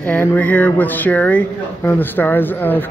And we're here with Sherry, one of the stars of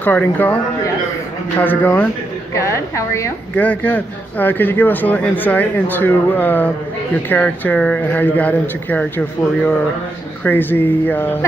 Carting Call. Yes. How's it going? Good. How are you? Good, good. Uh, could you give us a little insight into uh, your character and how you got into character for your crazy, uh,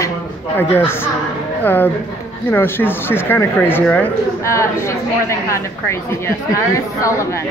I guess, uh, you know, she's she's kind of crazy, right? Uh, she's more than kind of crazy, yes. Iris Sullivan.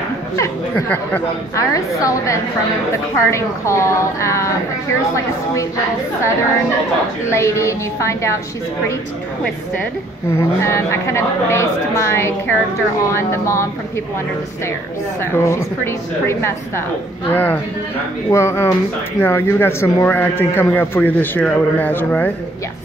Iris Sullivan from the Carting Call. Um, here's like a sweet little southern lady, and you find out she's pretty twisted. Um, I kind of based my character on the mom from People Under the Stairs, so Cool. she's pretty pretty messed up. Yeah. Well, um, now you've got some more acting coming up for you this year, I would imagine, right? Yes.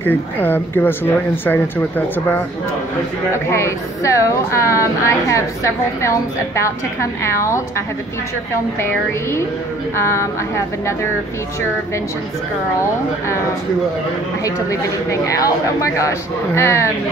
Could you uh, give us a little insight into what that's about? Okay, so um, I have several films about to come out. I have a feature film, Barry. Um, I have another feature, Vengeance Girl. Um, I hate to leave anything out. Oh my gosh. Um,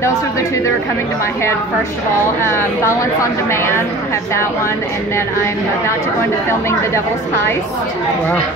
those are the two that are coming to my head. First of all, um, Violence on Demand. I have that one, and then I'm about to go into filming The Devil's Heist. Wow.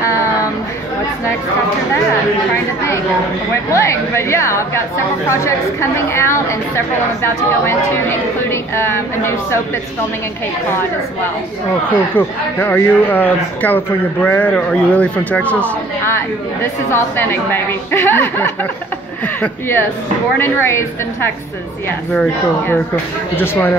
Um, what's next after that? I'm trying to think. I went blank, but yeah, I've got several projects coming out and several I'm about to go into, including um, a new soap that's filming in Cape Cod as well. Oh, cool, cool. Now, are you uh, California bred, or are you really from Texas? I, this is authentic, baby. yes, born and raised in Texas. Yes. Very cool, very cool. I just want to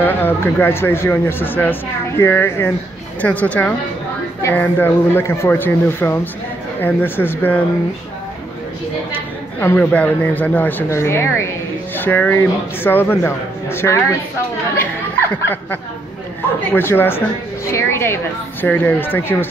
uh, congratulate you on your success here in Tinseltown, and uh, we were looking forward to your new films. And this has been. I'm real bad with names. I know I should know your name. Sherry. Sherry Sullivan. No, Sherry. Sullivan. What's your last name? Sherry Davis. Sherry Davis. Thank you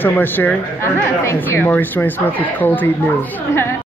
so much, Sherry. Uh-huh, thank is you. Maurice Dwayne Smith with Cold Heat News.